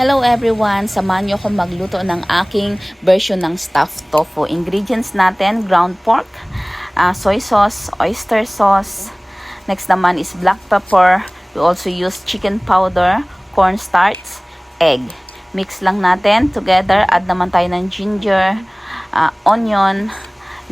Hello everyone! Samahan niyo ako magluto ng aking version ng stuffed tofu. Ingredients natin, ground pork, ah, soy sauce, oyster sauce. Next naman is black pepper. We also use chicken powder, cornstarch, egg. Mix lang natin together. Add naman tayo ng ginger, ah, onion,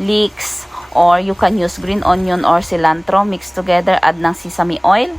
leeks, or you can use green onion or cilantro. Mix together. Add ng sesame oil.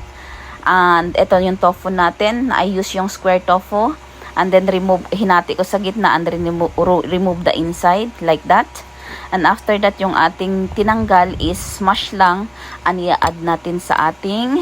And ito yung tofu natin. I use yung square tofu. And then remove, hinati ko sa gitna and remove, remove the inside like that. And after that, yung ating tinanggal is smash lang. And i-add natin sa ating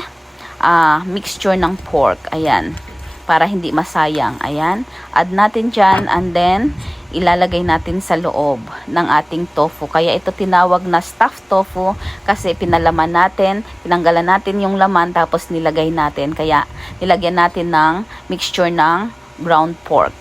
ah, mixture ng pork. Ayan. Para hindi masayang. Ayan. Add natin dyan and then ilalagay natin sa loob ng ating tofu. Kaya ito tinawag na stuffed tofu kasi pinalaman natin, tinanggalan natin yung laman tapos nilagay natin. Kaya nilagyan natin ng mixture ng ground pork.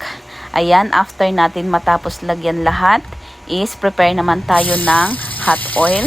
Ayan, after natin matapos lagyan lahat, is prepare naman tayo ng hot oil.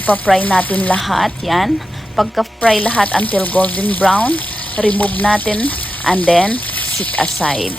Ipa-fry natin lahat, yan. Pagka-fry lahat until golden brown, remove natin and then sit aside.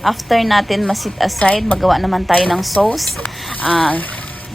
After natin masit aside, magawa naman tayo ng sauce. Ah,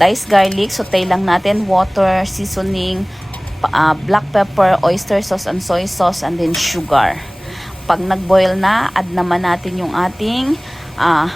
diced garlic, saute lang natin, water, seasoning, ah, black pepper, oyster sauce and soy sauce, and then sugar. Pag nag-boil na, add naman natin yung ating ah,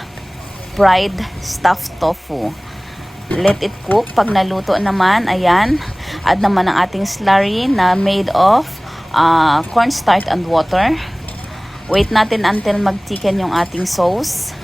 fried stuffed tofu. Let it cook. Pag naluto naman, ayan, add naman ang ating slurry na made of ah, cornstarch and water. Wait natin until mag-thicken yung ating sauce.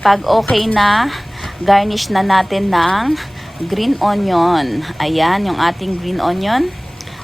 Pag okay na, garnish na natin ng green onion. Ayan, yung ating green onion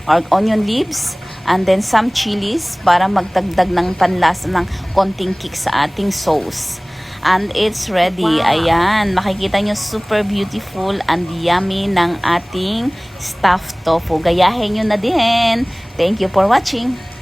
or onion leaves. And then some chilies para magdagdag ng panlasa ng konting kick sa ating sauce. And it's ready. Ayan, makikita nyo super beautiful and yummy ng ating stuffed tofu. Gayahin nyo na din. Thank you for watching.